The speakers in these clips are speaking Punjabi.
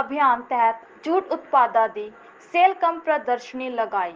ਅਭਿਆਨ ਤਹਿਤ ਜੂਟ ਉਤਪਾਦਾਂ ਦੀ ਸੇਲ ਕਮ ਪ੍ਰਦਰਸ਼ਨੀ ਲਗਾਈ।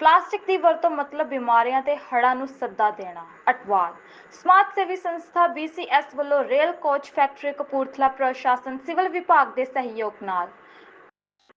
ਪਲਾਸਟਿਕ ਦੀ ਵਰਤੋਂ ਮਤਲਬ ਬਿਮਾਰੀਆਂ ਤੇ ਹੜ੍ਹਾਂ ਨੂੰ ਸੱਦਾ ਦੇਣਾ, ਅਟਵਾਲ। ਸਮਾਜ ਸੇਵੀ ਸੰਸਥਾ BCS ਵੱਲੋਂ ਰੇਲ ਕੋਚ ਫੈਕਟਰੀ ਕਪੂਰਥਲਾ ਪ੍ਰਸ਼ਾਸਨ ਸਿਵਲ ਵਿਭਾਗ ਦੇ ਸਹਿਯੋਗ ਨਾਲ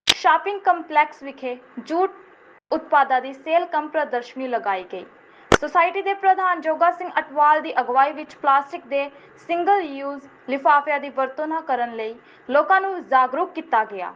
ਸ਼ਾਪਿੰਗ ਕੰਪਲੈਕਸ ਵਿਖੇ ਜੂਟ ਉਤਪਾਦਾਂ ਦੀ ਸੇਲ ਕਮ ਪ੍ਰਦਰਸ਼ਨੀ ਲਗਾਈ ਗਈ। ਸੁਸਾਇਟੀ ਦੇ ਪ੍ਰਧਾਨ ਜੋਗਾ ਸਿੰਘ ਅਟਵਾਲ ਦੀ ਅਗਵਾਈ ਵਿੱਚ ਪਲਾਸਟਿਕ ਦੇ ਸਿੰਗਲ ਯੂਜ਼ ਲਿਫਾਫਿਆਂ ਦੀ ਵਰਤੋਂ ਨਾ ਕਰਨ ਲਈ ਲੋਕਾਂ ਨੂੰ ਜਾਗਰੂਕ ਕੀਤਾ ਗਿਆ।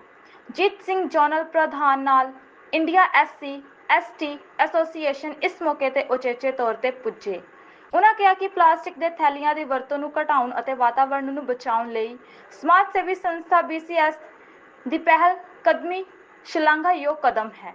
ਜੀਤ ਸਿੰਘ ਜਨਰਲ ਪ੍ਰਧਾਨ ਨਾਲ ਇੰਡੀਆ ਐਸਸੀ ਐਸਟੀ ਐਸੋਸੀਏਸ਼ਨ ਇਸ ਮੌਕੇ ਤੇ ਉਚੇਚੇ ਤੌਰ ਤੇ ਪੁੱਜੇ। ਉਹਨਾਂ ਕਿਹਾ ਕਿ ਪਲਾਸਟਿਕ ਦੇ ਥੈਲੀਆਂ ਦੀ ਵਰਤੋਂ ਨੂੰ ਘਟਾਉਣ ਅਤੇ ਵਾਤਾਵਰਣ ਨੂੰ ਬਚਾਉਣ ਲਈ ਸਮਾਜ ਸੇਵੀ ਸੰਸਥਾ BCS ਦੀ ਪਹਿਲ ਕਦਮੀ ਸ਼ਲਾਘਾਯੋਗ ਕਦਮ ਹੈ।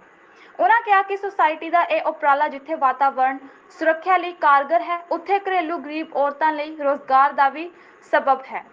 ਉਹਨਾਂ ਕਿਹਾ ਕਿ ਸੁਸਾਇਟੀ ਦਾ ਇਹ ਉਪਰਾਲਾ ਜਿੱਥੇ ਵਾਤਾਵਰਣ ਸੁਰੱਖਿਆ ਲਈ ਕਾਰਗਰ ਹੈ, ਉੱਥੇ ਘਰੇਲੂ ਗਰੀਬ ਔਰਤਾਂ ਲਈ ਰੋਜ਼ਗਾਰ ਦਾ ਵੀ ਸਬਬ ਹੈ।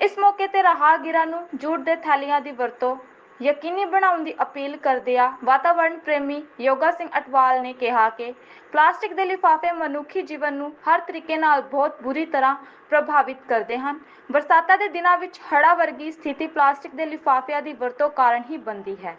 ਇਸ ਮੌਕੇ ਤੇ ਰਾਹਗੀਰਾਂ ਨੂੰ ਜੂਟ ਦੇ ਥੈਲੀਆਂ ਦੀ ਵਰਤੋਂ ਯਕੀਨੀ ਬਣਾਉਣ ਦੀ ਅਪੀਲ ਕਰਦਿਆਂ ਵਾਤਾਵਰਣ ਪ੍ਰੇਮੀ ਯੋਗਾ ਸਿੰਘ ਅਟਵਾਲ ਨੇ ਕਿਹਾ ਕਿ ਪਲਾਸਟਿਕ ਦੇ ਲਿਫਾਫੇ ਮਨੁੱਖੀ ਜੀਵਨ ਨੂੰ ਹਰ ਤਰੀਕੇ ਨਾਲ ਬਹੁਤ ਬੁਰੀ ਤਰ੍ਹਾਂ ਪ੍ਰਭਾਵਿਤ ਕਰਦੇ ਹਨ। ਬਰਸਾਤਾਂ ਦੇ ਦਿਨਾਂ ਵਿੱਚ ਹੜਾ ਵਰਗੀ ਸਥਿਤੀ ਪਲਾਸਟਿਕ ਦੇ ਲਿਫਾਫਿਆਂ ਦੀ ਵਰਤੋਂ ਕਾਰਨ ਹੀ ਬਣਦੀ ਹੈ।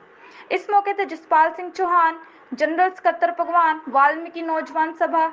ਇਸ ਮੌਕੇ ਤੇ ਜਸਪਾਲ ਸਿੰਘ ਚੌਹਾਨ, ਜਨਰਲ ਸਕੱਤਰ ਭਗਵਾਨ, ਵਾਲਮੀਕੀ ਨੌਜਵਾਨ ਸਭਾ,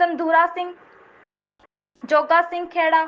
ਸੰਧੂਰਾ ਸਿੰਘ, ਜੋਗਾ ਸਿੰਘ ਖੇੜਾ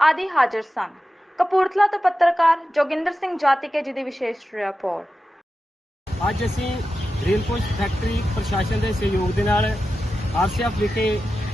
ਆਦਿ ਹਾਜ਼ਰ ਸਨ। ਕਪੂਰਥਲਾ ਤੋਂ ਪੱਤਰਕਾਰ ਜੋਗਿੰਦਰ ਸਿੰਘ ਜਾਤੀਕੇ ਜੀ ਦੀ ਵਿਸ਼ੇਸ਼ ਰਿਪੋਰਟ। ਅੱਜ ਅਸੀਂ ਰੇਲ ਫੈਕਟਰੀ ਪ੍ਰਸ਼ਾਸਨ ਦੇ ਸਹਿਯੋਗ ਦੇ ਨਾਲ ਆਰਸੀਐਫ ਵਿਖੇ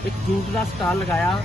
ਇੱਕ ਜੂਟ ਦਾ ਸਟਾਲ ਲਗਾਇਆ।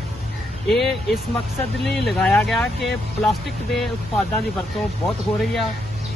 ਇਹ ਇਸ ਮਕਸਦ ਲਈ ਲਗਾਇਆ ਗਿਆ ਕਿ ਪਲਾਸਟਿਕ ਦੇ ਉਤਪਾਦਾਂ ਦੀ ਵਰਤੋਂ ਬਹੁਤ ਹੋ ਰਹੀ ਆ।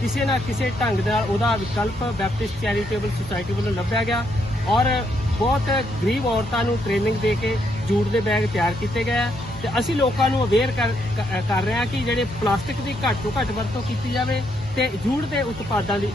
ਕਿਸੇ ਨਾ ਕਿਸੇ ਢੰਗ ਨਾਲ ਉਹਦਾ ਵਿਕਲਪ ਬੈਪਟਿਸਟ ਚੈਰੀਟੇਬਲ ਸੁਸਾਇਟੀ ਵੱਲੋਂ ਲੱਭਿਆ ਗਿਆ ਔਰ ਬਹੁਤ ਗਰੀਬ ਔਰਤਾਂ ਨੂੰ ਟ੍ਰੇਨਿੰਗ ਦੇ ਕੇ ਜੂਟ ਦੇ ਬੈਗ ਤਿਆਰ ਕੀਤੇ ਗਏ ਤੇ ਅਸੀਂ ਲੋਕਾਂ ਨੂੰ ਅਵੇਅਰ ਕਰ ਰਹੇ ਹਾਂ ਕਿ ਜਿਹੜੇ ਪਲਾਸਟਿਕ ਦੀ ਘੱਟ ਤੋਂ ਘੱਟ ਵਰਤੋਂ ਕੀਤੀ ਜਾਵੇ ਤੇ ਜੂੜ ਦੇ ਉਤਪਾਦਾਂ ਦੀ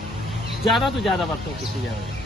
ਜ਼ਿਆਦਾ ਤੋਂ ਜ਼ਿਆਦਾ ਵਰਤੋਂ ਕੀਤੀ ਜਾਵੇ।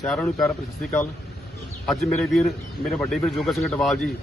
ਸਾਰਿਆਂ ਨੂੰ ਪਿਆਰ ਭਰੀ ਸਤਿ ਸ਼੍ਰੀ ਅਕਾਲ। ਅੱਜ ਮੇਰੇ ਵੀਰ, ਮੇਰੇ ਵੱਡੇ ਵੀਰ ਜੋਗਾ ਸਿੰਘ ਅਟਵਾਲ ਜੀ,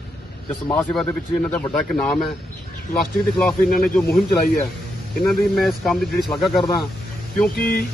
ਤੇ ਸਮਾਜ ਸੇਵਾ ਦੇ ਵਿੱਚ ਇਹਨਾਂ ਦਾ ਵੱਡਾ ਇੱਕ ਨਾਮ ਹੈ। ਪਲਾਸਟਿਕ ਦੇ ਖਿਲਾਫ ਇਹਨਾਂ ਨੇ ਜੋ ਮੁਹਿੰਮ ਚਲਾਈ ਹੈ ਇਹਨਾਂ ਦੀ ਮੈਂ ਇਸ ਕੰਮ ਦੀ ਜਿਹੜੀ ਸ਼ਲਾਘਾ ਕਰਦਾ ਕਿਉਂਕਿ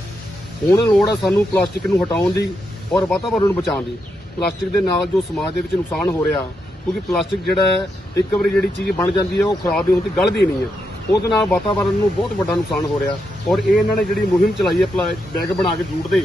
ਹੁਣ ਲੋੜ ਹੈ ਸਾਨੂੰ ਪਲਾਸਟਿਕ ਨੂੰ ਹਟਾਉਣ ਦੀ ਔਰ ਵਾਤਾਵਰਣ ਨੂੰ ਬਚਾਉਣ ਦੀ। ਪਲਾਸਟਿਕ ਦੇ ਨਾਲ ਜੋ ਸਮਾਜ ਦੇ ਵਿੱਚ ਨੁਕਸਾਨ ਹੋ ਰਿਹਾ ਕਿਉਂਕਿ ਪਲਾਸਟਿਕ ਜਿਹੜਾ ਹੈ ਇੱਕ ਵਾਰੀ ਜਿਹੜੀ ਚੀਜ਼ ਬਣ ਜਾਂਦੀ ਹੈ ਉਹ ਖਰਾਬ ਨਹੀਂ ਹੁੰਦੀ ਗਲਦੀ ਨਹੀਂ ਹੈ। ਉਹਦੇ ਨਾਲ ਵਾਤਾਵਰਣ ਨੂੰ ਬਹੁਤ ਵੱਡਾ ਨੁਕਸਾਨ ਹੋ ਰਿਹਾ ਔਰ ਇਹ ਇਹਨਾਂ ਨੇ ਜਿਹੜੀ ਮੁਹਿੰਮ ਚਲਾਈ ਹੈ ਪਲਾ- ਬੈਗ ਬਣਾ ਕੇ ਜੂਟ ਦੇ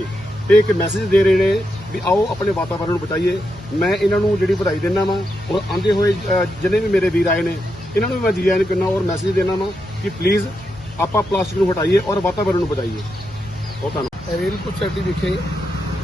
ਇਹ ਇੱਕ ਮੈਸੇਜ ਦੇ ਰਹੇ ਨੇ ਵੀ ਆਓ ਆਪਣੇ ਵਾਤਾਵਰਣ ਨੂੰ ਬਚਾਈਏ। ਮੈਂ ਇਹਨਾਂ ਨੂੰ ਜਿਹੜੀ ਵਧਾਈ ਦਿੰਦਾ ਵਾਂ ਔਰ ਆਂਦੇ ਹੋਏ ਅ, ਜਿੰਨੇ ਵੀ ਮੇਰੇ ਵੀਰ ਆਏ ਨੇ ਇਹਨਾਂ ਨੂੰ ਵੀ ਮੈਂ ਜੀ ਆਇਆਂ ਕਹਿੰਦਾ ਔਰ ਮੈਸੇਜ ਦੇਣਾ ਵਾਂ ਕਿ ਪਲੀਜ਼ ਆਪਾਂ ਪਲਾਸਟਿਕ ਨੂੰ ਹਟਾਈਏ ਔਰ ਵਾਤਾਵਰਣ ਨੂੰ ਬਚਾਈਏ। ਬਹੁਤ ਧੰਨਵਾਦ। ਰੇਲ ਕੁਚੱਡੀ ਵਿਖੇ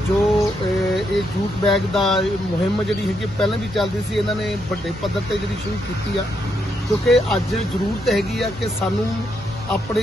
ਜੋ ਇਹ ਜੂਟ ਬੈਗ ਦਾ ਮੁਹਿੰਮ ਜਿਹੜੀ ਹੈਗੀ ਪਹਿਲਾਂ ਵੀ ਚੱਲਦੀ ਸੀ, ਇਹਨਾਂ ਨੇ ਵੱਡੇ ਪੱਧਰ ਤੇ ਜਿਹੜੀ ਸ਼ੁਰੂ ਕੀਤੀ ਆ। ਕਿਉਂਕਿ ਅੱਜ ਜ਼ਰੂਰਤ ਹੈਗੀ ਆ ਕਿ ਸਾਨੂੰ ਆਪਣੇ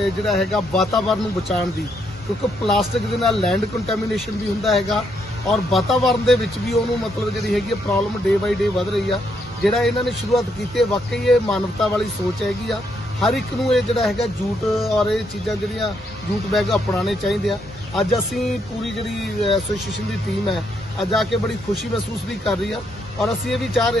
ਜਿਹੜਾ ਹੈਗਾ ਵਾਤਾਵਰਣ ਨੂੰ ਬਚਾਉਣ ਦੀ। ਕਿਉਂਕਿ ਪਲਾਸਟਿਕ ਦੇ ਨਾਲ ਲੈਂਡ ਕੰਟੈਮੀਨੇਸ਼ਨ ਵੀ ਹੁੰਦਾ ਹੈਗਾ ਔਰ ਵਾਤਾਵਰਣ ਦੇ ਵਿੱਚ ਵੀ ਉਹਨੂੰ ਮਤਲਬ ਜਿਹੜੀ ਹੈਗੀ ਪ੍ਰੋਬਲਮ ਡੇ ਬਾਈ ਡੇ ਵੱਧ ਰਹੀ ਆ। ਜਿਹੜਾ ਇਹਨਾਂ ਨੇ ਸ਼ੁਰੂਆਤ ਕੀਤੀ ਹੈ ਵਾਕਈ ਇਹ ਮਾਨਵਤਾ ਵਾਲੀ ਸੋਚ ਹੈਗੀ ਆ। ਹਰ ਇੱਕ ਨੂੰ ਇਹ ਜਿਹੜਾ ਹੈਗਾ ਜੂਟ ਔਰ ਇਹ ਚੀਜ਼ਾਂ ਜਿਹੜੀਆਂ ਜੂਟ ਬੈਗ ਅਪਣਾਉਣੇ ਚਾਹੀਦੇ ਆ। ਅੱਜ ਅਸੀਂ ਪੂਰੀ ਜਿਹੜੀ ਐਸੋਸੀਏਸ਼ਨ ਦੀ ਟੀਮ ਹੈ, ਅੱਜ ਆ ਕੇ ਬੜੀ ਖੁਸ਼ੀ ਮਹਿਸੂਸ ਵੀ ਕਰ ਰਹੀ ਆ। ਔਰ ਅਸੀਂ ਇਹ ਵੀ ਚਾਹ ਰਹੇ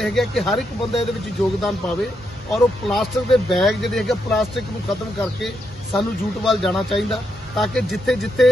ਹੈਗੇ ਕਿ ਹਰ ਇੱਕ ਬੰਦਾ ਇਹਦੇ ਵਿੱਚ ਯੋਗਦਾਨ ਪਾਵੇ ਔਰ ਉਹ ਪਲਾਸਟਿਕ ਦੇ ਬੈਗ ਜਿਹੜੇ ਹੈਗੇ ਪਲਾਸਟਿਕ ਨੂੰ ਖਤਮ ਕਰਕੇ ਸਾਨੂੰ ਜੂਟ ਵੱਲ ਜਾਣਾ ਚਾਹੀਦਾ ਤਾਂ ਕਿ ਜਿੱਥੇ ਜਿੱਥੇ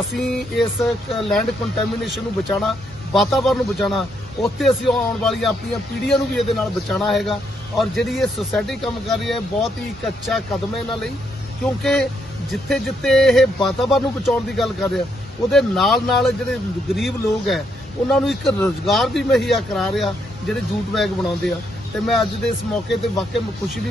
ਅਸੀਂ ਇਸ ਲੈਂਡ ਕੰਟੈਮੀਨੇਸ਼ਨ ਨੂੰ ਬਚਾਉਣਾ ਵਾਤਾਵਰਣ ਨੂੰ ਬਚਾਉਣਾ, ਉੱਥੇ ਅਸੀਂ ਆਉਣ ਵਾਲੀਆਂ ਆਪਣੀਆਂ ਪੀੜ੍ਹੀਆਂ ਨੂੰ ਵੀ ਇਹਦੇ ਨਾਲ ਬਚਾਉਣਾ ਹੈਗਾ। ਔਰ ਜਿਹੜੀ ਇਹ ਸੁਸਾਇਟੀ ਕੰਮ ਕਰ ਰਹੀ ਹੈ, ਬਹੁਤ ਹੀ ਇੱਕ ਅੱਛਾ ਕਦਮ ਹੈ ਇਹਨਾਂ ਲਈ, ਕਿਉਂਕਿ ਜਿੱਥੇ ਜਿੱਥੇ ਇਹ ਵਾਤਾਵਰਣ ਨੂੰ ਬਚਾਉਣ ਦੀ ਗੱਲ ਕਰ ਰਿਹਾ, ਉਹਦੇ ਨਾਲ ਨਾਲ ਜਿਹੜੇ ਗਰੀਬ ਲੋਕ ਹੈ, ਉਹਨਾਂ ਨੂੰ ਇੱਕ ਰੋਜ਼ਗਾਰ ਵੀ ਮੁਹੱਈਆ ਕਰਾ ਰਿਹਾ, ਜਿਹੜੇ ਜੂਟ ਬੈਗ ਬਣਾਉਂਦੇ ਆ। ਤੇ ਮੈਂ ਅੱਜ ਦੇ ਇਸ ਮੌਕੇ ਤੇ ਵਾਕਈ ਖੁਸ਼ੀ ਵੀ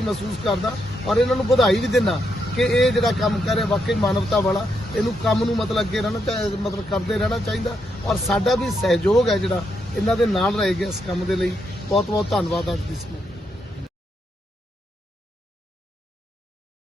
ਮਹਿਸੂਸ ਕਰਦਾ ਔਰ ਇਹਨਾਂ ਨੂੰ ਵਧਾਈ ਵੀ ਦਿੰਦਾ। ਕਿ ਇਹ ਜਿਹੜਾ ਕੰਮ ਕਰ ਰਿਹਾ, ਵਾਕਈ ਮਾਨਵਤਾ ਵਾਲਾ, ਇਹਨੂੰ ਕੰਮ ਨੂੰ ਮਤਲਬ ਅੱਗੇ ਰਹਿਣਾ ਚਾ- ਮਤਲਬ ਕਰਦੇ ਰਹਿਣਾ ਚਾਹੀਦਾ ਔਰ ਸਾਡਾ ਵੀ ਸਹਿਯੋਗ ਹੈ ਜਿਹੜਾ ਇਹਨਾਂ ਦੇ ਨਾਲ ਰਹੇਗਾ ਇਸ ਕੰਮ ਦੇ ਲਈ। ਬਹੁਤ ਬਹੁਤ ਧੰਨਵਾਦ ਅੱਜ ਦੀ ਇਸ